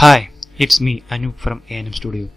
Hi, it's me Anoop from A&M Studio.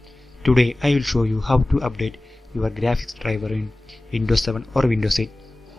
Today I will show you how to update your graphics driver in Windows 7 or Windows 8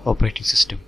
operating system.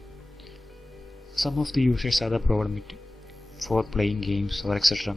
Some of the users have the problem for playing games or etc.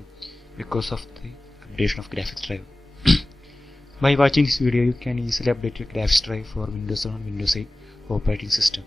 because of the updation of graphics driver. By watching this video you can easily update your graphics drive for Windows 7 and Windows 8 operating system.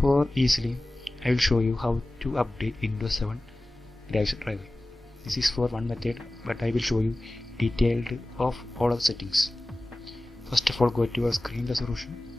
For easily I will show you how to update Windows 7 graphics driver. This is for one method but I will show you detailed of all of the settings. First of all go to your screen resolution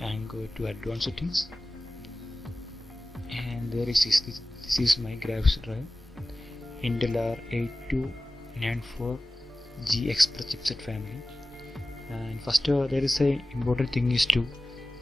and go to advanced settings. And there is this, this is my graphics drive. Intel R8294 G Express chipset family. And first uh, there is a important thing is to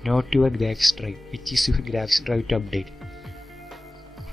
note your graphics drive which is your graphics drive to update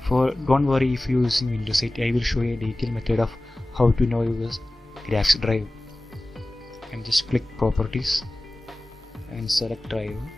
for don't worry if you're using Windows 8 I will show you a detailed method of how to know your graphics drive. And just click properties and select driver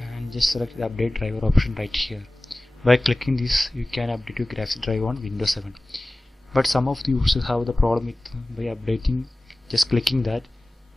and just select the update driver option right here. By clicking this you can update your graphics drive on Windows 7 but some of the users have the problem with by updating just clicking that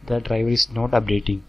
the driver is not updating.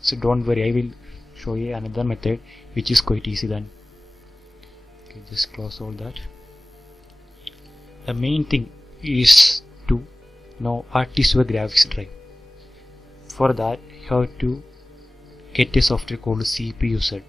So don't worry I will show you another method which is quite easy then just close all that. The main thing is to is your graphics drive. For that you have to get a software called CPUZ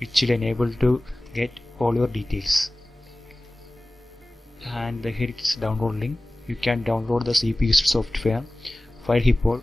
which will enable to get all your details. And here it is download link. You can download the CPUZ software FileHippo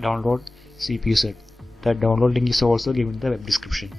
download CPUZ the download link is also given in the web description.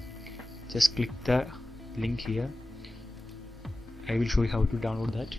Just click the link here I will show you how to download that.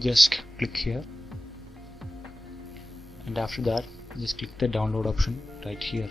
Just click here. And after that just click the download option right here.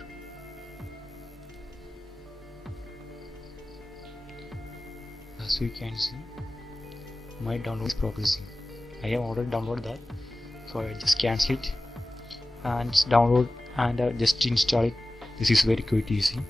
As you can see my download is progressing. I have already downloaded that so I just cancel it. And download and uh, just install it. This is very quite easy.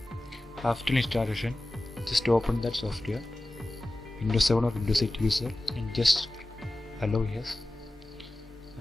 After installation just open that software Windows 7 or Windows 8 user and just allow yes.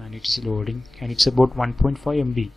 And it's loading and it's about 1.5 MB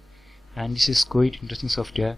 and this is quite interesting software.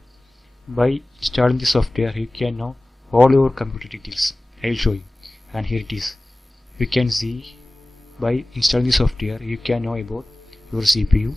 By installing the software you can know all your computer details. I will show you. And here it is. You can see by installing the software you can know about your CPU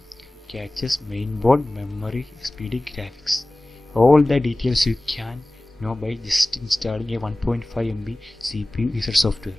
caches mainboard memory SPD graphics. All the details you can know by just installing a 1.5 MB CPU user software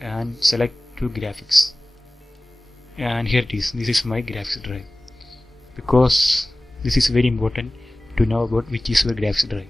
and select to graphics. And here it is. This is my graphics drive. Because this is very important to know about which is your graphics drive.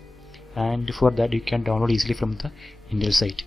And for that you can download easily from the Intel site.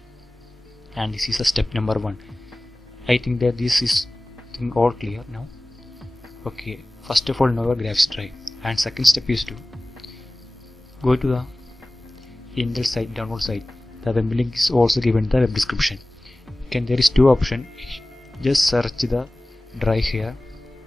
And this is a step number one. I think that this is thing all clear now. Okay. First of all know your graphics drive. And second step is to go to the Intel site download site. The web link is also given in the web description. Can there is two option. Just search the drive here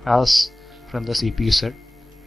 as from the CPU set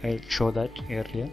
I'll show that earlier.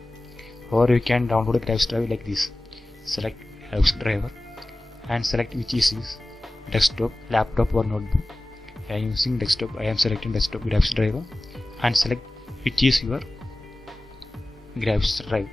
Or you can download a graphics drive like this. Select graphics driver and select which is this desktop laptop or notebook. I am using desktop. I am selecting desktop graphics driver and select which is your graphics drive.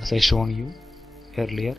As I shown you earlier.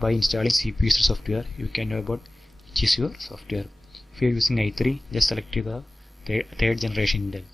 By installing CPU software you can know about which is your software. If you are using i3 just select the third, third generation Intel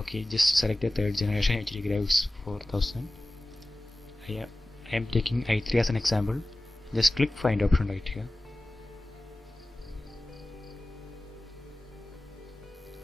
okay just select the third generation HD graphics 4000 I am, I am taking i3 as an example. Just click find option right here.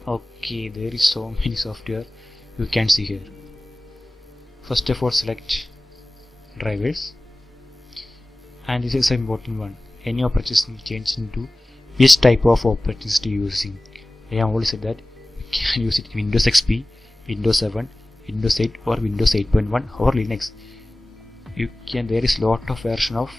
Okay there is so many software you can see here. First of all select drivers. And this is an important one. Any operating system change into which type of operating system using? I have already said that you can use it Windows XP Windows 7 Windows 8 or Windows 8.1 or Linux. You can there is lot of version of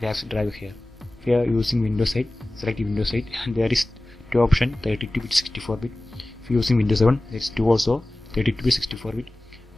graphics driver here. If you are using Windows 8 select Windows 8 and there is two option 32 bit 64 bit. If you using Windows 7 there is two also 32 bit 64 bit.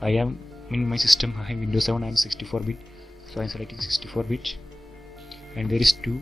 I am in my system I have Windows 7 and 64 bit. So I am selecting 64 bit. And there is two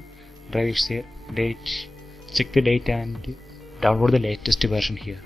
drive here date check the date and download the latest version here.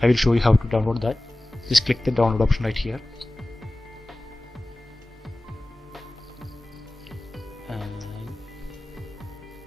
I will show you how to download that. Just click the download option right here. And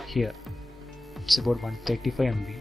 here it's about 135 MB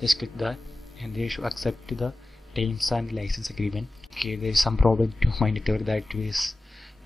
just click that and they should accept the terms and license agreement okay there is some problem to my network that is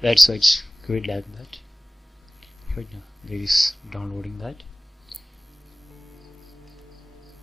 that's why it's quite like that. Right now there is downloading that.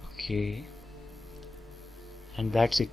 Okay. And that's it.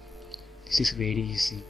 This is very easy.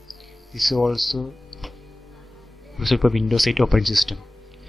This is also useful for Windows 8 operating system.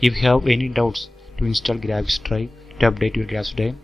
If you have any doubts to install graphics drive to update your graphics drive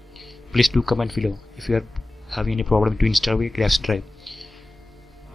please do comment below. If you are having any problem to install your graphics drive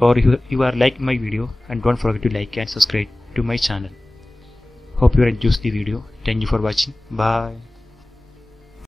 or you, you are like my video and don't forget to like and subscribe to my channel. Hope you enjoyed the video. Thank you for watching. Bye